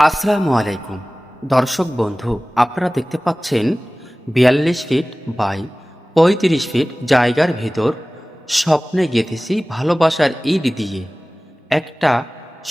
আসসালামু আলাইকুম। দর্শক বন্ধু, আপনারা দেখতে পাচ্ছেন বিয়াল্লিশ ফিট বাই পঁয়ত্রিশ ফিট জায়গার ভেতর স্বপ্নে গেঁথেছি ভালোবাসার ইট দিয়ে। একটা,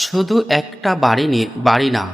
শুধু একটা বাড়ি বাড়ি না,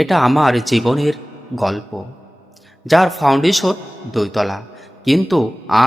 এটা আমার জীবনের গল্প, যার ফাউন্ডেশন দুইতলা। কিন্তু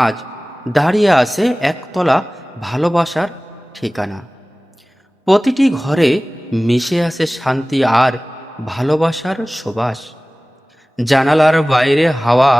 আজ দাঁড়িয়ে আছে একতলা ভালোবাসার ঠিকানা। প্রতিটি ঘরে মিশে আছে শান্তি আর ভালোবাসার সুবাস। জানালার বাইরে হাওয়া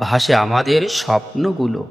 ভাসে আমাদের স্বপ্নগুলো।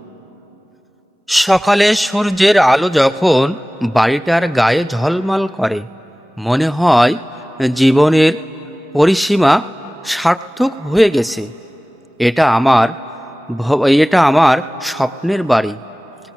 সকালে সূর্যের আলো যখন বাড়িটার গায়ে ঝলমল করে, মনে হয় জীবনের পরিসীমা সার্থক হয়ে গেছে। এটা আমার এটা আমার স্বপ্নের বাড়ি,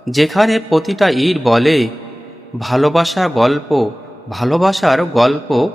যেখানে প্রতিটা ইট বলে, ভালোবাসার গল্প ভালোবাসার গল্প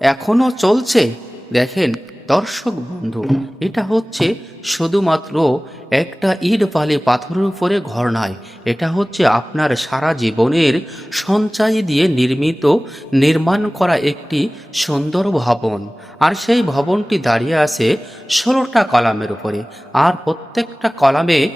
এখনও চলছে? দেখেন, দর্শক বন্ধু, এটা হচ্ছে শুধুমাত্র একটা ইট বালি পাথরের উপরে ঘর নয়, এটা হচ্ছে আপনার সারা জীবনের সঞ্চয় দিয়ে নির্মিত, নির্মাণ করা একটি সুন্দর ভবন। আর সেই ভবনটি দাঁড়িয়ে আছে ষোলোটা কলামের উপরে, আর প্রত্যেকটা কলামে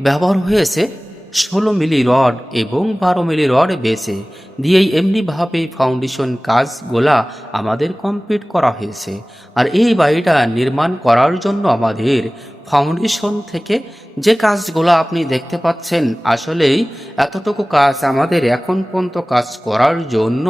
ব্যবহার হয়েছে ষোলো মিলি রড এবং বারো মিলি রড বেছে দিয়েই এমনিভাবে ফাউন্ডেশন কাজগুলা আমাদের কমপ্লিট করা হয়েছে। আর এই বাড়িটা নির্মাণ করার জন্য আমাদের ফাউন্ডেশন থেকে যে কাজগুলো আপনি দেখতে পাচ্ছেন, আসলেই এতটুকু কাজ আমাদের এখন পর্যন্ত কাজ করার জন্য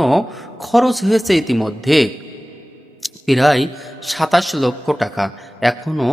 খরচ হয়েছে ইতিমধ্যে। প্রায় সাতাশ লক্ষ টাকা। এখনও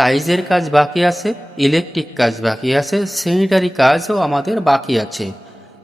টাইজের কাজ বাকি আছে, ইলেকট্রিক কাজ বাকি আছে, স্যানিটারি কাজও আমাদের বাকি আছে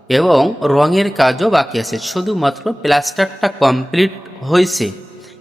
এবং রঙের কাজও বাকি আছে। শুধুমাত্র প্লাস্টারটা কমপ্লিট হয়েছে।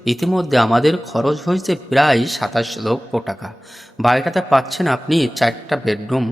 ইতিমধ্যে আমাদের খরচ হয়েছে প্রায় সাতাশ লক্ষ টাকা। বাড়িটাতে পাচ্ছেন আপনি চারটা বেডরুম,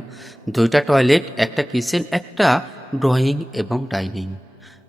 দুইটা টয়লেট, একটা কিচেন, একটা ড্রয়িং এবং ডাইনিং।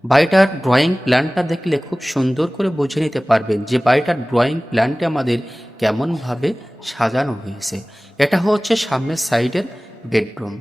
বাড়িটার ড্রয়িং প্ল্যানটা দেখলে খুব সুন্দর করে বুঝে নিতে পারবেন যে বাড়িটার ড্রয়িং প্ল্যানটা আমাদের কেমনভাবে সাজানো হয়েছে। এটা হচ্ছে সামনের সাইডের বেডরুম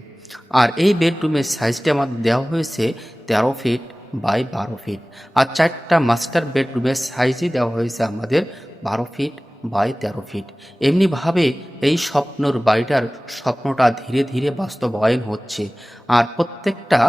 আর এই বেডরুমের সাইজটা আমাদের দেওয়া হয়েছে তেরো ফিট বাই বারো ফিট আর চারটা মাস্টার বেডরুমের সাইজই দেওয়া হয়েছে আমাদের বারো ফিট বাই তেরো ফিট এমনিভাবে এই স্বপ্নর বাড়িটার স্বপ্নটা ধীরে ধীরে বাস্তবায়ন হচ্ছে। আর প্রত্যেকটা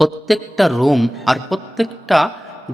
প্রত্যেকটা রুম আর প্রত্যেকটা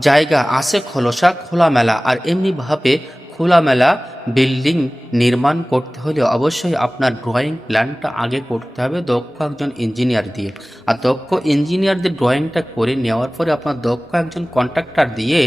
জায়গা আসে খোলসা খোলামেলা আর এমনিভাবে খোলামেলা বিল্ডিং নির্মাণ করতে হলে অবশ্যই আপনার ড্রয়িং প্ল্যানটা আগে করতে হবে, দক্ষ একজন ইঞ্জিনিয়ার দিয়ে। আর দক্ষ ইঞ্জিনিয়ারদের ড্রয়িংটা করে নেওয়ার পরে আপনার দক্ষ একজন কন্ট্রাক্টর দিয়ে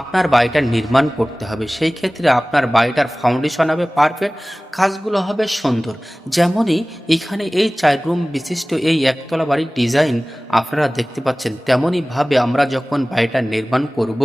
আপনার বাড়িটা নির্মাণ করতে হবে। সেই ক্ষেত্রে আপনার বাড়িটার ফাউন্ডেশন হবে পারফেক্ট কাজগুলো হবে সুন্দর। যেমনই এখানে এই চার রুম বিশিষ্ট এই একতলা বাড়ির ডিজাইন আপনারা দেখতে পাচ্ছেন তেমনইভাবে আমরা যখন বাড়িটা নির্মাণ করব,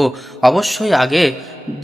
অবশ্যই আগে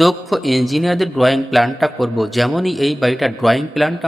দক্ষ ইঞ্জিনিয়ারদের ড্রয়িং প্ল্যানটা করব। যেমনই এই বাড়িটা ড্রয়িং প্ল্যানটা